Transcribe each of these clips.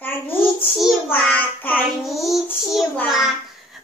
Коничева, коничева.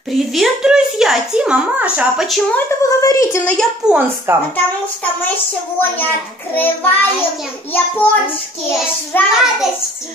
Привет, друзья! Тима, Маша, а почему это вы говорите на японском? Потому что мы сегодня открываем японские радости.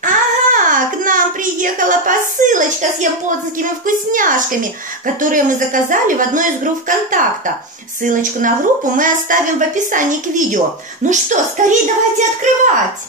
Ага, к нам приехала посылочка с японскими вкусняшками, которые мы заказали в одной из групп ВКонтакта. Ссылочку на группу мы оставим в описании к видео. Ну что, скорее давайте открывать.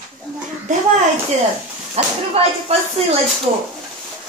Давайте, открывайте посылочку.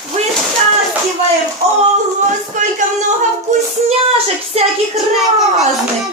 Вытаскиваем. Ого, сколько много вкусняшек всяких разных.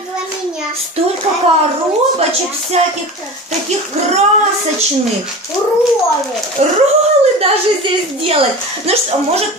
Столько коробочек всяких таких красочных. Роллы. Роллы даже здесь делать. Ну что, может,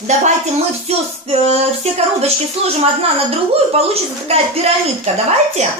давайте мы все, все коробочки сложим одна на другую, получится такая пирамидка. Давайте?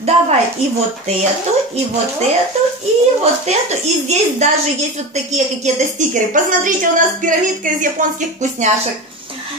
Давай и вот эту, и вот эту, и вот эту. И здесь даже есть вот такие какие-то стикеры. Посмотрите, у нас пирамидка из японских вкусняшек.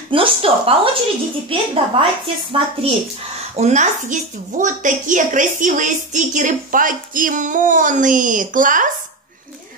Ну что, по очереди теперь давайте смотреть. У нас есть вот такие красивые стикеры покемоны. Класс?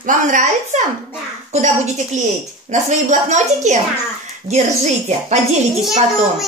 Вам нравится? Да. Куда будете клеить? На свои блокнотики? Да. Держите, поделитесь потом.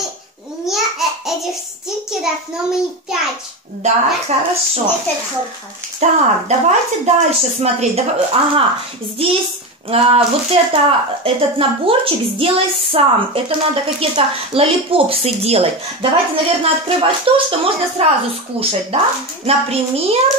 Мне э, этих стикеров номер пять. Да, хорошо. Это только. Так, давайте дальше смотреть. Давай- ага, здесь а, вот это, этот наборчик сделай сам. Это надо какие-то лолипопсы делать. Давайте, наверное, открывать то, что можно сразу скушать, да? Например,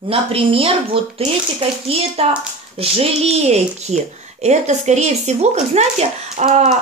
например, вот эти какие-то желейки. Это, скорее всего, как знаете, а,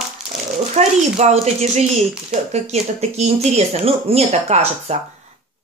хариба, вот эти желейки, ка- какие-то такие интересные. Ну, мне так кажется.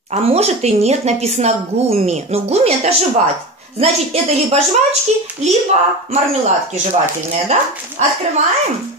А может и нет, написано гуми. Ну, гуми это жевать. Значит, это либо жвачки, либо мармеладки жевательные, да? Открываем.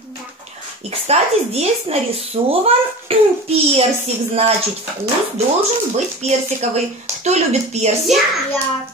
И, кстати, здесь нарисован персик, значит, вкус должен быть персиковый. Кто любит персик? Я.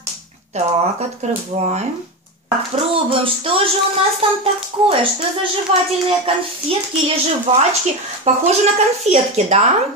Так, открываем. Так, пробуем, что же у нас там такое? Что за жевательные конфетки или жвачки? Похоже на конфетки, да?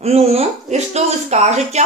Ну, и что вы скажете?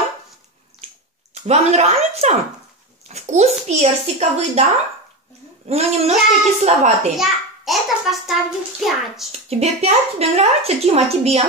Вам нравится? Вкус персиковый, да? Ну, немножко Я- кисловатый. Я это поставлю пять. Тебе пять? Тебе нравится, Тима? Тебе?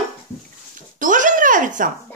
Тоже нравится? Да.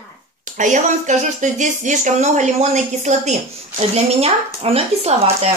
А я вам скажу, что здесь слишком много лимонной кислоты. Для меня оно кисловатое.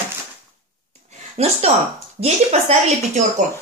Ну что, дети поставили пятерку.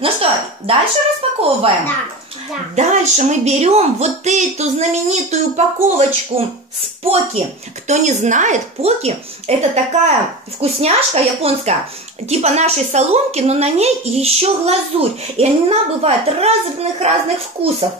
Ну что, дальше распаковываем? Да. Да. Дальше мы берем вот эту знаменитую упаковочку с поки. Кто не знает, поки это такая вкусняшка японская, типа нашей соломки, но на ней еще глазурь. И она бывает разных разных вкусов.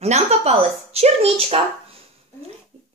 Нам попалась черничка.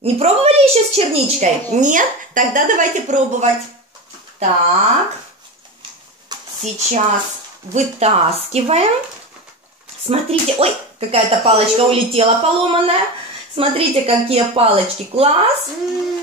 Не пробовали еще с черничкой? Нет? Тогда давайте пробовать. Так. Сейчас вытаскиваем. Смотрите, ой, какая-то палочка улетела поломанная. Смотрите, какие палочки. Класс.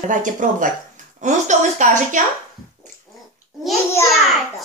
Давайте пробовать. Ну, что вы скажете? Не пять.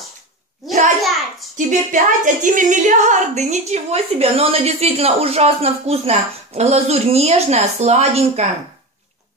Не Пять. пять. Тебе пять, а тебе миллиарды. Ничего себе. Но она действительно ужасно вкусная. Глазурь нежная, сладенькая.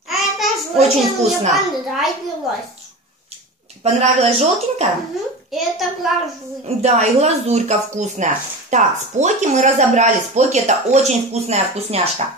А это Очень вкусно. мне понравилось. Понравилась желтенькая? Мгм. Это глазурь. Да, и глазурька вкусная. Так, с поки мы разобрались. Поки это очень вкусная вкусняшка.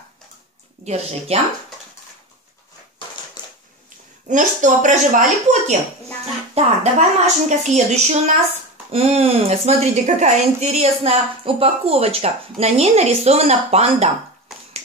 Держите. Ну что, проживали поки? Да. Так, давай, Машенька, следующий у нас. М, смотрите, какая интересная упаковочка. На ней нарисована панда.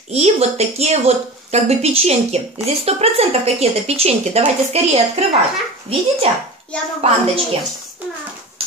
И вот такие вот, как бы, печеньки. Здесь сто процентов какие-то печеньки. Давайте скорее открывать. Ага. Видите? Я Пандочки.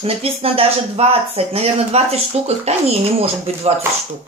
Написано даже 20. Наверное, 20 штук их. Да не, не может быть 20 штук.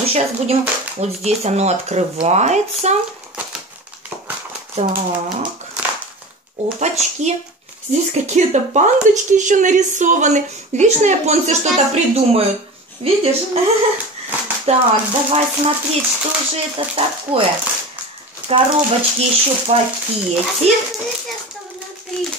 Ну, сейчас будем... Вот здесь оно открывается. Так. Опачки. Здесь какие-то пандочки еще нарисованы. Вечно японцы что-то придумают. Видишь? Так, давай смотреть, что же это такое. Коробочке еще А пакетик. смотрите,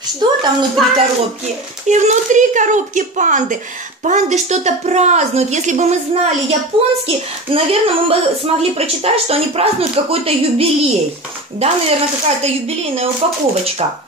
что там внутри коробки? И внутри коробки панды. Панды что-то празднуют. Если бы мы знали японский, наверное, мы бы смогли прочитать, что они празднуют какой-то юбилей. Да, наверное, какая-то юбилейная упаковочка.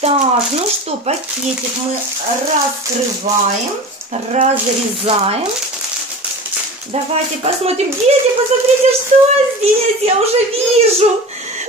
Так, ну что, пакетик мы раскрываем, разрезаем. Давайте посмотрим. Дети, посмотрите, что здесь. Я уже вижу.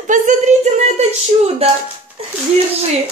Посмотрите на это чудо. Держи.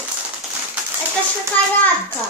Это шоколадка.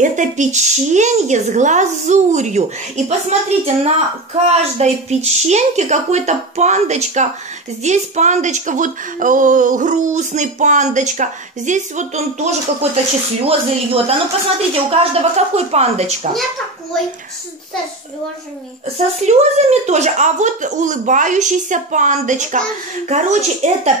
Это печенье с глазурью. И посмотрите, на каждой печеньке какой-то пандочка. Здесь пандочка, вот э, грустный пандочка. Здесь вот он тоже какой-то слезы льет. А ну посмотрите, у каждого какой пандочка? У меня такой со слезами. Со слезами тоже, а вот улыбающийся пандочка. Короче, это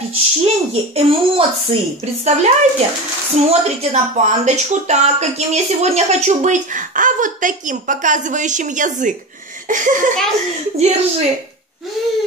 печенье эмоций. Представляете? Смотрите на пандочку так, каким я сегодня хочу быть, а вот таким, показывающим язык. Покажи. Держи.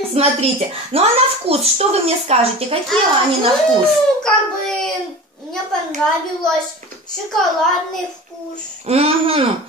Смотрите. Ну а на вкус, что вы мне скажете? Какие они на вкус? Ну, как бы мне понравилось. Шоколадный вкус. Угу.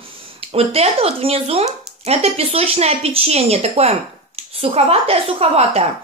Вот это вот внизу, это песочное печенье, такое суховатое-суховатое.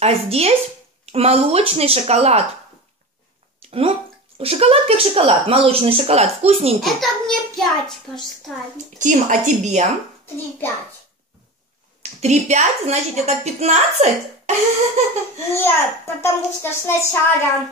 А здесь молочный шоколад. Ну, шоколад как шоколад, молочный шоколад, вкусненький. Это мне пять поставить. Тим, а тебе? Три пять. 3-5, значит это 15? Нет, потому что сначала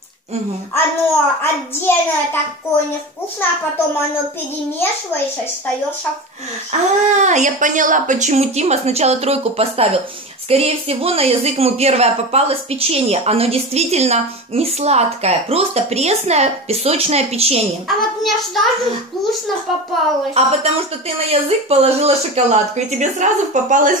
Мгм. оно отдельно такое невкусное, а потом оно перемешивается и остается вкус. А, я поняла, почему Тима сначала тройку поставил. Скорее всего, на язык ему первое попалось печенье. Оно действительно не сладкое, просто пресное песочное печенье. А вот мне даже вкусно попалось. А потому что ты на язык положила шоколадку, и тебе сразу попалось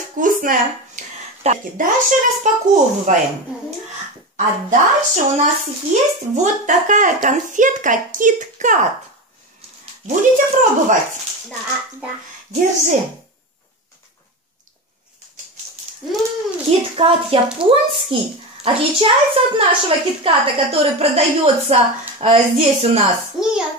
вкусное. Так, дальше распаковываем. А дальше у нас есть вот такая конфетка Кит-Кат. Будете пробовать? Да, да. Держи. Кит-кат японский отличается от нашего кит-ката, который продается э, здесь у нас? Нет.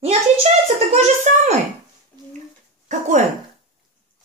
Не отличается, такой же самый. Какой он?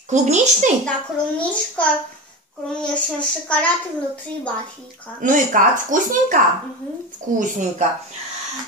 Клубничный? Да, клубничка, клубничный шоколад и внутри вафелька. Ну и как? Вкусненько? Вкусненько.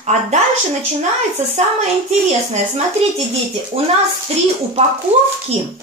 А дальше начинается самое интересное. Смотрите, дети, у нас три упаковки,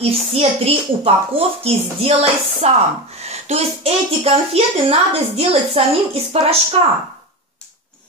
и все три упаковки сделай сам. То есть эти конфеты надо сделать самим из порошка.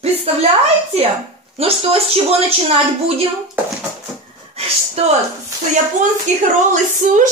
Представляете? Ну что, с чего начинать будем? Что, с японских ролл и суш?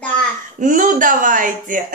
Да. Ну, давайте.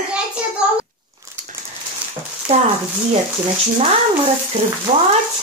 Так, детки, начинаем мы раскрывать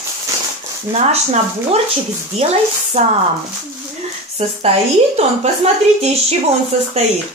наш наборчик «Сделай сам». Состоит он, посмотрите, из чего он состоит.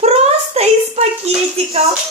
Просто из пакетиков.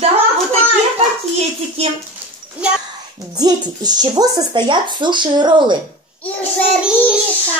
Да, вот такие пакетики. Я Дети, из чего состоят суши и роллы? из риса.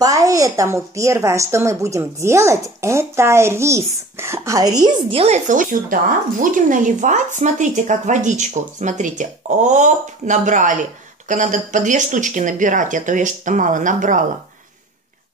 Поэтому первое, что мы будем делать, это рис. А рис делается вот сюда. Будем наливать, смотрите, как водичку. Смотрите, оп, набрали. Только надо по две штучки набирать, а то я что-то мало набрала.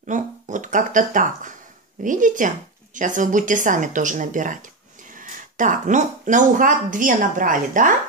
Ну, вот как-то так. Видите? Сейчас вы будете сами тоже набирать. Так, ну, наугад две набрали, да?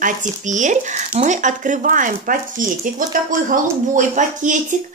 А теперь мы открываем пакетик, вот такой голубой пакетик,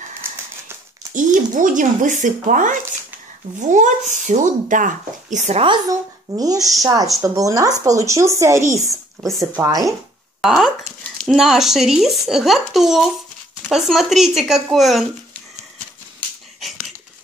и будем высыпать вот сюда. И сразу мешать, чтобы у нас получился рис. Высыпаем. Так, наш рис готов. Посмотрите, какой он.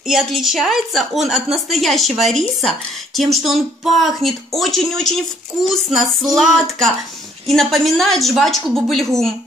И отличается он от настоящего риса тем, что он пахнет очень-очень вкусно, сладко и напоминает жвачку бубульгум.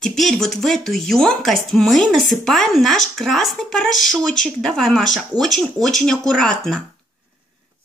Теперь вот в эту емкость мы насыпаем наш красный порошочек. Давай, Маша, очень-очень аккуратно.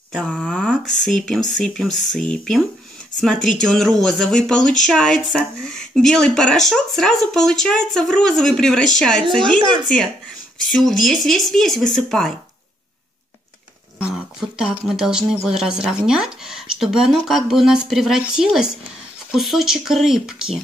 Так, сыпем, сыпем, сыпем. Смотрите, он розовый получается. Белый порошок сразу получается в розовый превращается. Ну, Видите? Всю, весь, весь, весь высыпай. Так, вот так мы должны его разровнять, чтобы оно как бы у нас превратилось в кусочек рыбки.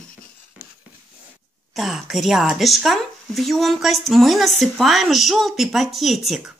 Так, рядышком в емкость мы насыпаем желтый пакетик.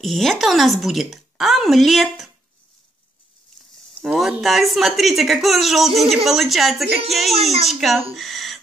И это у нас будет омлет. Вот так, смотрите, какой он желтенький получается, как яичко.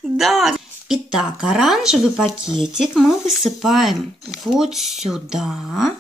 Да. Итак, оранжевый пакетик мы высыпаем вот сюда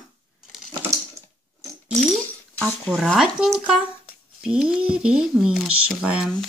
и аккуратненько перемешиваем.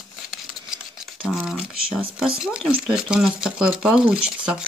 Так, сейчас посмотрим, что это у нас такое получится.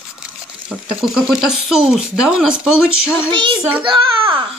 Вот такой какой-то соус, да, у нас получается. Это игра!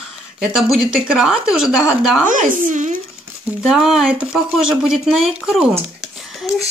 Это будет икра, ты уже догадалась? Да, это похоже будет на икру.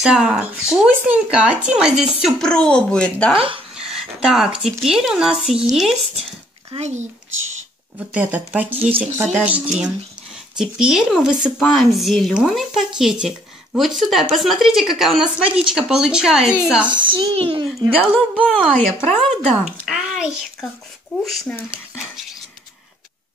Так, вкусненько. А Тима здесь все пробует, да? Так, теперь у нас есть вот этот пакетик, подожди. Теперь мы высыпаем зеленый пакетик вот сюда. Посмотрите, какая у нас водичка получается. Сильно. Голубая, правда? Ай, как вкусно.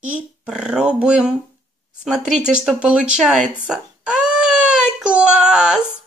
И пробуем. Смотрите, что получается. Ай, класс!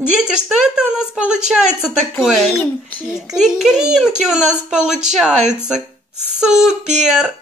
Дети, что это у нас получается такое? Икринки. Икринки у нас получаются. Супер!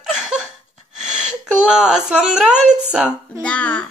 Класс! Вам нравится? Да.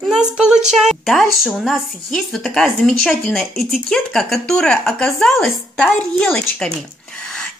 У нас получается. Дальше у нас есть вот такая замечательная этикетка, которая оказалась тарелочками.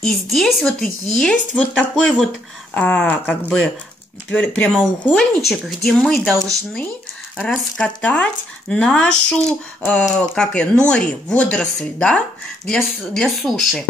И здесь вот есть вот такой вот а, как бы пр- прямоугольничек, где мы должны раскатать нашу, э, как ее, нори, водоросль, да, для, для суши.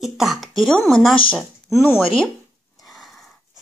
Итак, берем мы наше нори,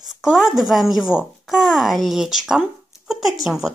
складываем его колечком, вот таким вот.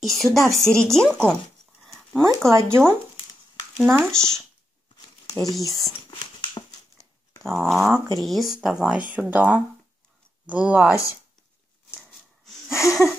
И сюда в серединку мы кладем наш рис. Так, рис, давай сюда. Влазь.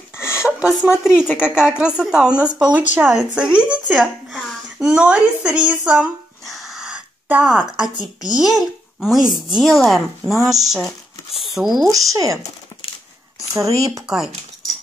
Посмотрите, какая красота у нас получается. Видите? Нори с рисом. Так, а теперь мы сделаем наши суши с рыбкой.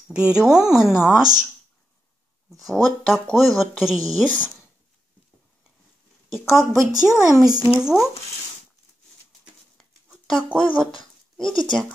Берем мы наш вот такой вот рис. И как бы делаем из него вот такой вот, видите,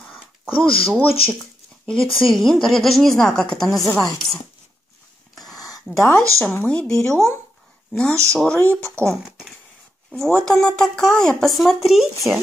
кружочек или цилиндр. Я даже не знаю, как это называется. Дальше мы берем нашу рыбку. Вот она такая, посмотрите.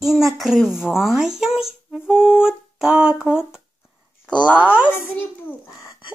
И накрываем вот так вот. Класс! На грибу.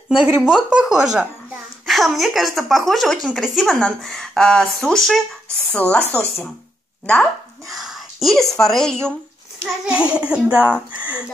На грибок похоже? Да. А мне кажется, похоже очень красиво на а, суши с лососем. Да? Или с форелью. Да.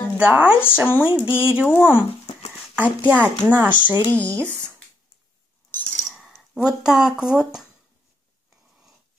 Дальше мы берем опять наш рис. Вот так вот.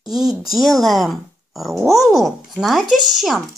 И делаем роллу, знаете, с чем?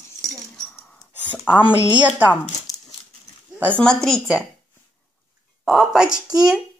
С омлетом. Посмотрите. Опачки.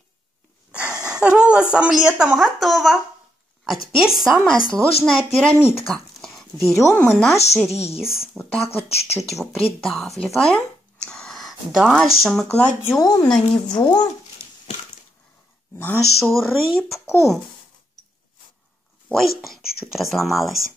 Ролла с омлетом готова. А теперь самая сложная пирамидка. Берем мы наш рис, вот так вот чуть-чуть его придавливаем. Дальше мы кладем на него нашу рыбку. Ой, чуть-чуть разломалась.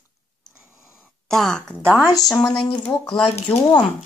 Так, дальше мы на него кладем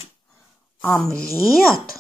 омлет.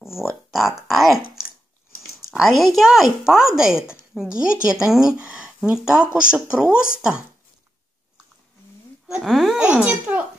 Вот так. Ай, ай-яй-яй, падает. Дети, это не, не так уж и просто. Вот эти про...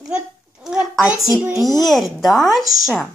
Вот, вот А эти были- теперь дальше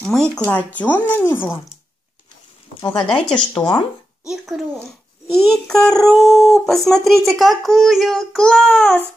мы кладем на него. Угадайте, что? икру. Икру! Посмотрите, какую! Класс!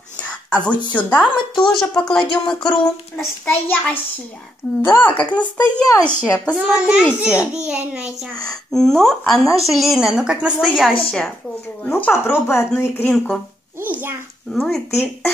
А вот сюда мы тоже покладем икру. Настоящая. Да, как настоящая. Но она Посмотрите. зеленая. Но она желейная, но как настоящая. Попробовать? Ну, попробуй одну икринку. И я. Ну и ты.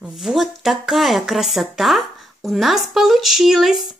Вот такая красота у нас получилась.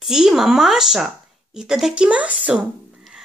Тима, Маша и Тадакимасу,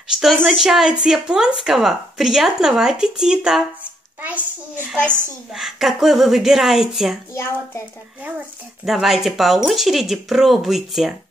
что означает с японского «приятного аппетита». Спасибо, спасибо. Какой вы выбираете? Я вот это, я вот это. Давайте по очереди пробуйте.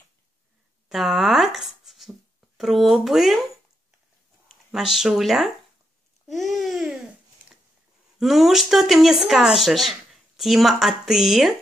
Так, пробуем. Машуля. М, Ну, что ты мне скажешь? Тима, а ты?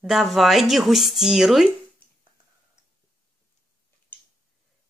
Давай, дегустируй.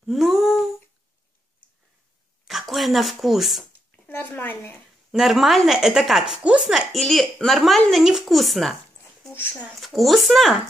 Ну, какой на вкус? Нормальная. Нормально? Это как, вкусно или нормально невкусно? Вкусная. Вкусно?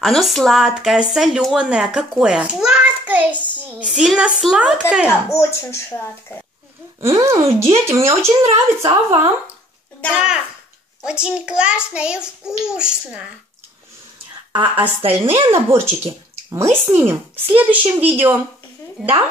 Оно сладкое, соленое, какое? Сладкая сильно. Сильно Вот сладкое? это очень сладкое. М, дети, мне очень нравится, а вам? Да. Очень классно и вкусно. А остальные наборчики мы снимем в следующем видео. Да?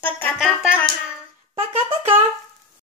Пока-пока. Пока-пока!